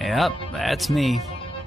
Yep, that's me.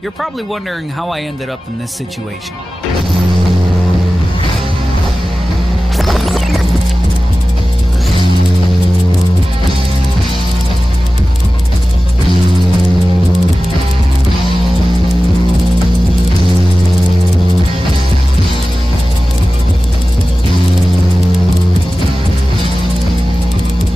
You're probably wondering how I ended up in this situation.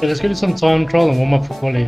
Okay, let's give it some time trial and warm up for quality.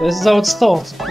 This is how it starts, boys.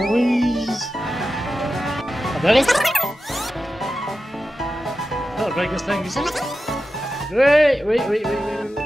Oh, Vegas, thank you so much. Wait, wait, wait, wait, wait,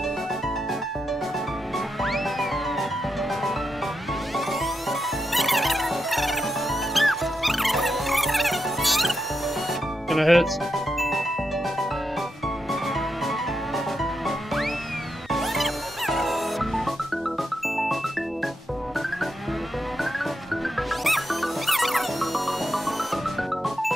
wait. Gonna hurt.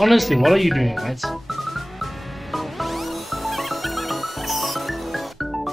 Honestly, what are you doing, mate?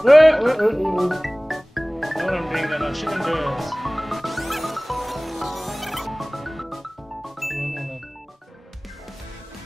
Wait, wait, wait, wait, wait. No, I'm doing that. I shouldn't do it.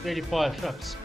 35 shots.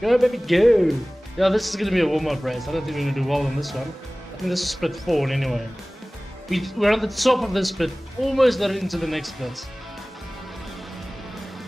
Go, baby, go! Yeah, this is gonna be a warm-up race. I don't think we're gonna do well on this one. I think this is split 4 anyway. We, we're on the top of this split, almost got into the next split.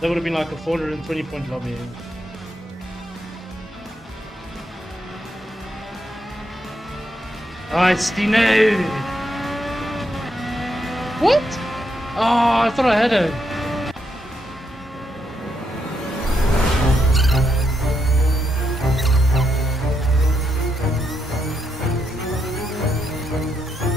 That would have been like a 420 point lobby. Eh? Alright, Stino! What? Oh, I thought I had it. But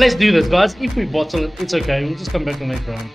let's do this, guys. If we bottle it, it's okay. We'll just come back the next round.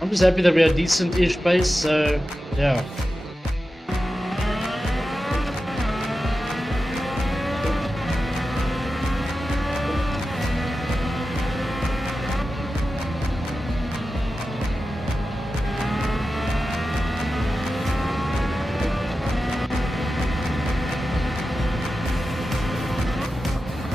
I'm just happy that we are decent-ish pace, so yeah.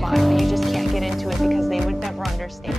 Fine, but you just can't get into it because they would never understand.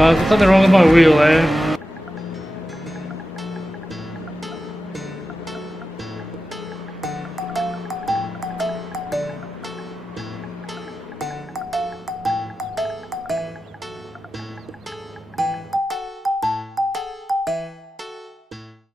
Guys, there's something wrong with my wheel, eh?